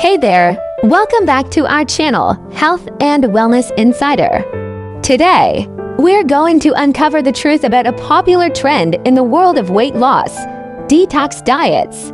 Hey there! Welcome back to our channel, Health and Wellness Insider. Today, we're going to uncover the truth about a popular trend in the world of weight loss detox diets.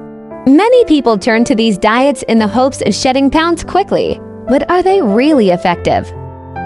Many people turn to these diets in the hopes of shedding pounds quickly, but are they really effective?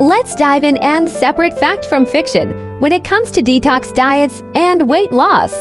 Let's dive in and separate fact from fiction when it comes to detox diets and weight loss.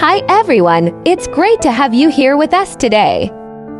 Hi everyone, it's great to have you here with us today.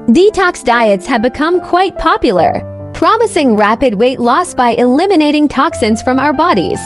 Detox diets have become quite popular, promising rapid weight loss by eliminating toxins from our bodies.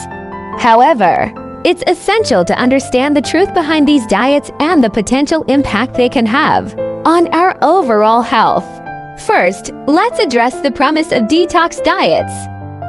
However, it's essential to understand the truth behind these diets and the potential impact they can have on our overall health. First, let's address the premise of detox diets.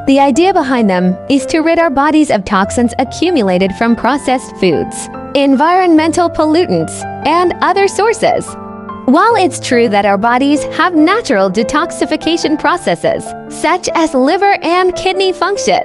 The idea behind them is to rid our bodies of toxins accumulated from processed foods, environmental pollutants, and other sources. While it's true that our bodies have natural detoxification processes, such as liver and kidney function,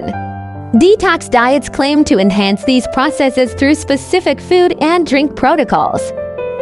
detox diets claim to enhance these processes through specific food and drink protocols.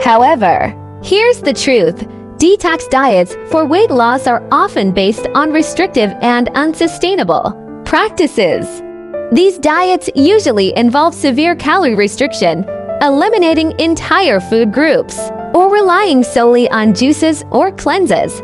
However, here's the truth. Detox diets for weight loss are often based on restrictive and unsustainable practices. These diets usually involve severe calorie restriction, eliminating entire food groups, or relying solely on juices or cleanses.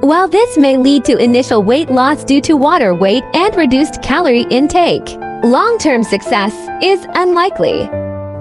While this may lead to initial weight loss due to water weight and reduced calorie intake, long-term success is unlikely.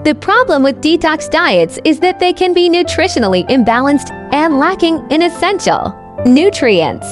The problem with detox diets is that they can be nutritionally imbalanced and lacking in essential nutrients.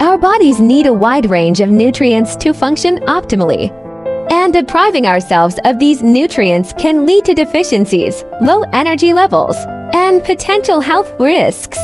Our bodies need a wide range of nutrients to function optimally. And depriving ourselves of these nutrients can lead to deficiencies, low energy levels, and potential health risks.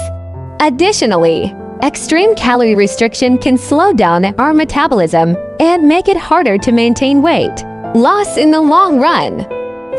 Additionally, extreme calorie restriction can slow down our metabolism and make it harder to maintain weight loss in the long run.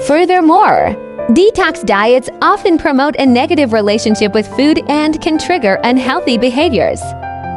Furthermore, detox diets often promote a negative relationship with food and can trigger unhealthy behaviors.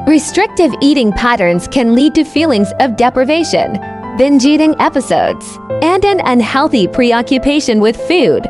Restrictive eating patterns can lead to feelings of deprivation, binge eating episodes, and an unhealthy preoccupation with food.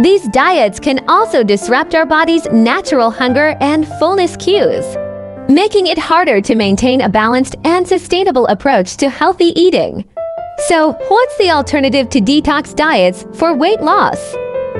These diets can also disrupt our body's natural hunger and fullness cues, making it harder to maintain a balanced and sustainable approach to healthy eating. So, what's the alternative to detox diets for weight loss?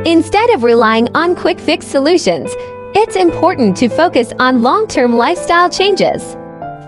Instead of relying on quick fix solutions, it's important to focus on long-term lifestyle changes.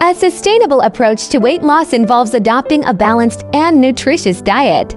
A sustainable approach to weight loss involves adopting a balanced and nutritious diet.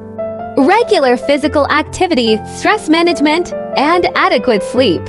Regular physical activity, stress management, and adequate sleep.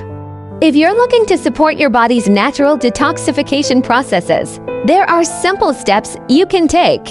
If you're looking to support your body's natural detoxification processes, there are simple steps you can take.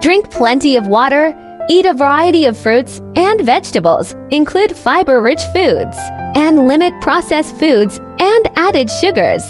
Drink plenty of water, eat a variety of fruits and vegetables, include fiber-rich foods, and limit processed foods and added sugars.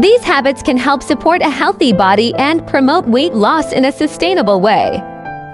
These habits can help support a healthy body and promote weight loss in a sustainable way.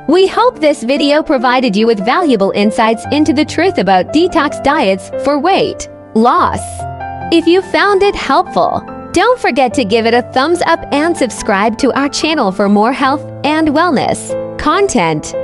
We hope this video provided you with valuable insights into the truth about detox diets for weight loss. If you found it helpful, don't forget to give it a thumbs up and subscribe to our channel for more health and wellness content.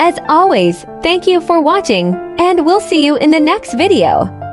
As always, thank you for watching, and we'll see you in the next video.